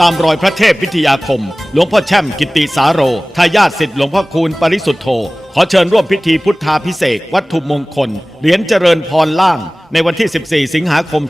ตามรอยพระเทพวิทยาคม หลวงพ่อแช่มกิติสาโรทายาทสิทธิหลวงพ่อคูณปริสุทธโธขอเชิญร่วมพิธีพุทธาพิเศษวัตถุมงคล เหรียญเจริญพรล่าง ในวันที่ 14 สิงหาคม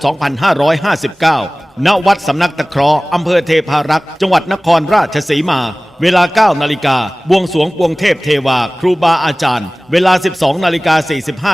2559 ณ วัดสำนักตะเคราะห์อำเภอเทพารักษ์จังหวัดนครราชสีมา เวลา 9 นาฬิกา บวงสวงปวงเทพเทวา ครูบาอาจารย์ เวลา 12 นาฬิกา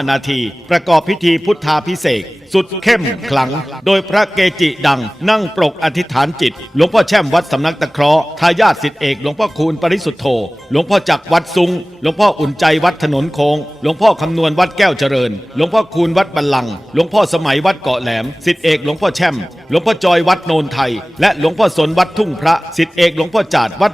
45 นาที ประกอบพิธีพุทธาพิเศษสุดเข้มขลัง โดยพระเกจิดัง นั่งปรกอธิษฐานจิต หลวงพ่อแช่มวัดสำนักตะเคราะห์ทายาทสิทธิเอกหลวงพ่อคูณปริสุทธโธหลวงพ่อจักวัดซุงหลวงพ่ออุ่นใจวัดถนนโคงหลวงพ่อคำนวณวัดแก้วเจริญ หลวงพ่อคูณวัดบัลลัง หลวงพ่อสมัยวัดเกาะแหลม สิทธิเอกหลวงพ่อแช่ม หลวงพ่อจอยวัดโนนไทย และหลวงพ่อสนวัดทุ่งพระ สิทธิเอกหลวงพ่อจาดวัด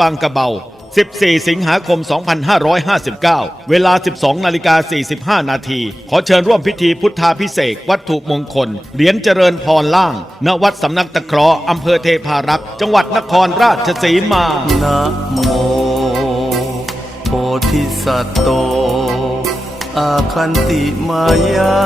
บางกระเบา 14 สิงหาคม 2559 เวลา 12 นาฬิกา 45 นาที ขอเชิญร่วมพิธีพุทธาพิเศษวัตถุมงคล เหรียญเจริญพรล่าง ณ วัดสำนักตะเคราะห์อำเภอเทพารักษ์ จังหวัดนครราชสีมานะโม ธิสัตโต อาคันติมายะ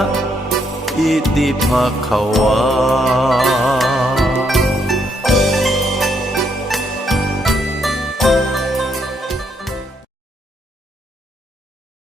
อิติภะคะวา